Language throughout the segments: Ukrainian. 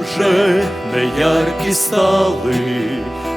вже неяркі стали,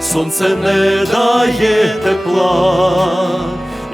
сонце не дає тепла,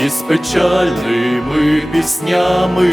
і з печальними піснями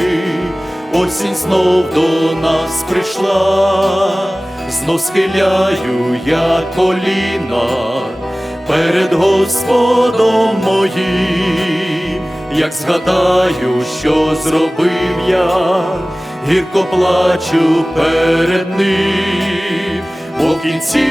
осінь знов до нас прийшла, знов схиляю я коліна перед Господом моїм, як згадаю, що зробив я, гірко плачу перед ним, кінці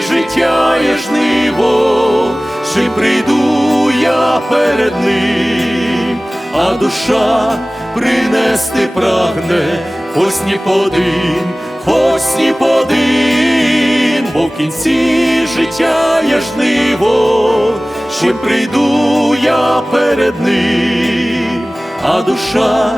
життя є жниво, чи прийду я перед ним, а душа принести прагне, хоч ні подин, хоч ні подин, бо в кінці життя є жниво, чим прийду я перед ним, а душа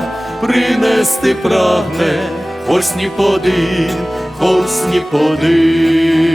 принести прагне, хоч ні подин, хоч ні подин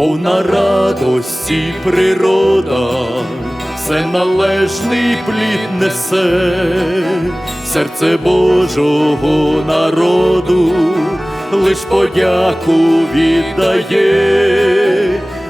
повна радості природа, все належний плід несе, серце Божого народу, лиш подяку віддає,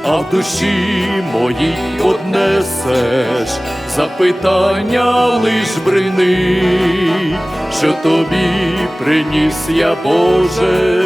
а в душі моїй однесеш запитання лиш брини, що тобі приніс я, Боже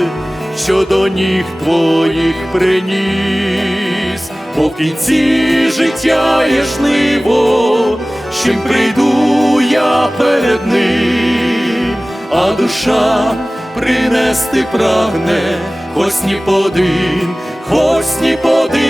що до ніг твоїх приніс, бо в кінці життя є жниво, чим прийду я перед ним, а душа принести прагне, хоч ні подин, хоч ні подин,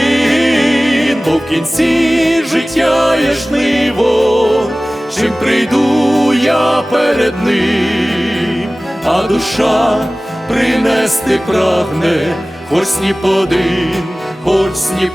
кінці життя є жниво, чим прийду я перед ним, а душа принести прагне, хоч сніподин, хоч ні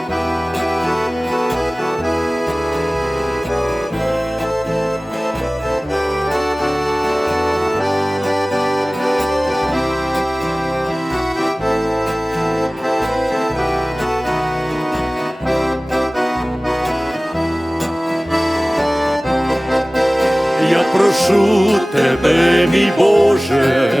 прошу тебе, мій Боже,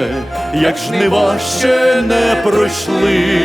як жнива ще не пройшли,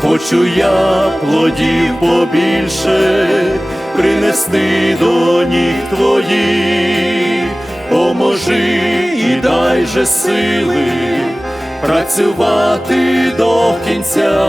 хочу я плодів побільше принести до ніг твоїх, поможи і дай же сили працювати до кінця,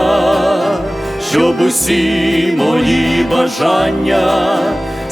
щоб усі мої бажання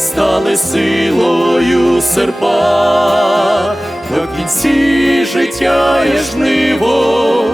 стали силою серпа, до кінці життя є жниво,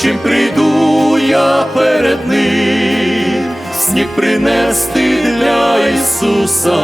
чим прийду я перед ним, сніг принести для Ісуса,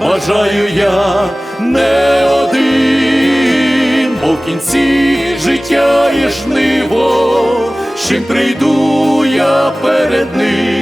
бажаю я не один, бо в кінці життя є жниво, чим прийду я перед ним,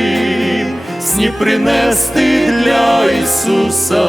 сні принести для Ісуса,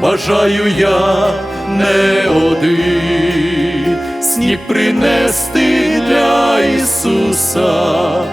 бажаю я не один, сні принести для Ісуса,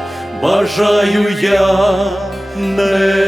бажаю я не.